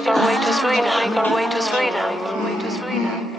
make our way to Sweden. make our way to Sweden. make our way to freedom.